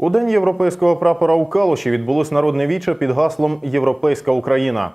У день європейського прапора у Калуші відбулось народне віче під гаслом Європейська Україна.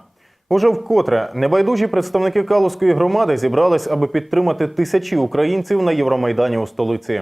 Уже вкотре небайдужі представники Калузької громади зібрались, аби підтримати тисячі українців на Євромайдані у столиці.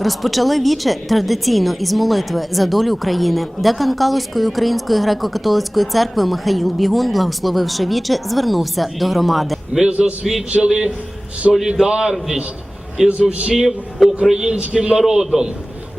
Розпочали віче традиційно із молитви за долю України. Декан Калузької української греко-католицької церкви Михаїл Бігун, благословивши віче, звернувся до громади. Ми засвідчили солідарність із усім українським народом,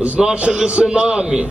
з нашими синами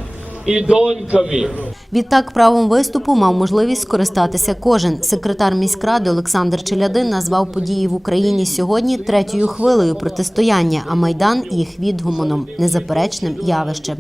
і доньками. Відтак правом виступу мав можливість скористатися кожен. Секретар міськради Олександр Челядин назвав події в Україні сьогодні третьою хвилею протистояння, а майдан їх відгумоном, незаперечним явищем.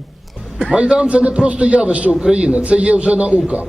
Майдан це не просто явище України, це є вже наука.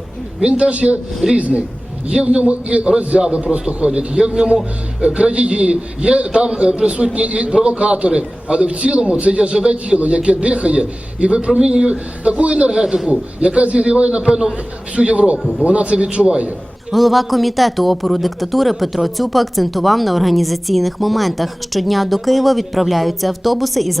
Він теж є різний. Є в ньому і роззяви просто ходять, є в ньому е, крадії, є там е, присутні і провокатори. Але в цілому це є живе тіло, яке дихає і випромінює таку енергетику, яка зігріває, напевно, всю Європу, бо вона це відчуває. Голова комітету опору диктатури Петро Цюпа акцентував на організаційних моментах. Щодня до Києва відправляються автобуси із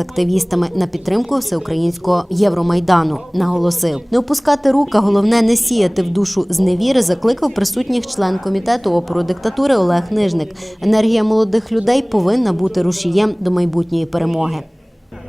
активістами на підтримку всеукраїнського Євромайдану. Наголосив не опускати рук, а головне не сіяти в душу зневіри. Закликав присутніх член комітету опору диктатури Олег Нижник. Енергія молодих людей повинна бути рушієм до майбутньої перемоги.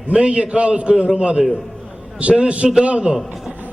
Ми є Калузькою громадою. Ще нещодавно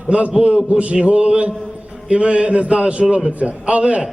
у нас були опущені голови, і ми не знали, що робиться. Але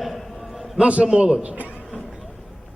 наша молодь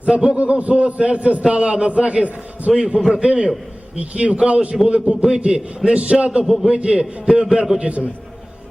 за покликом свого серця стала на захист своїх побратимів, які в Калуші були побиті, нещадно побиті тими беркутівцями.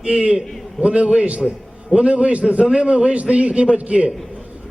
І вони вийшли. Вони вийшли, за ними вийшли їхні батьки.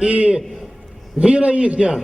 І віра їхня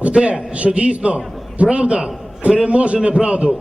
в те, що дійсно правда переможе неправду,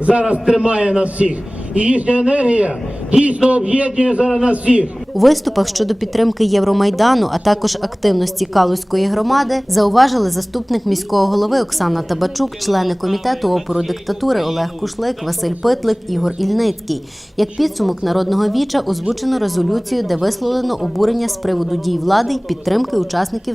зараз тримає нас всіх. І їхня енергія дійсно об'єднує зараз нас всіх. У виступах щодо підтримки Євромайдану, а також активності Калузької громади, зауважили заступник міського голови Оксана Табачук, члени комітету опору диктатури Олег Кушлик, Василь Питлик, Ігор Ільницький. Як підсумок народного віча озвучено резолюцію, де висловлено обурення з приводу дій влади й підтримки учасників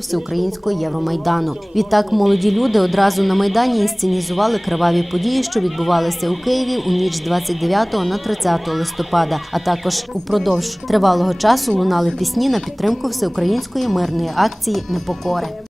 всеукраїнського Євромайдану. Відтак молоді люди одразу на майдані інсценізували криваві події, що відбувалися у Києві у ніч з 29 на 30 листопада, а також упродовж тривалого часу лунали пісні на підтримку всеукраїнської мирної акції Непокори.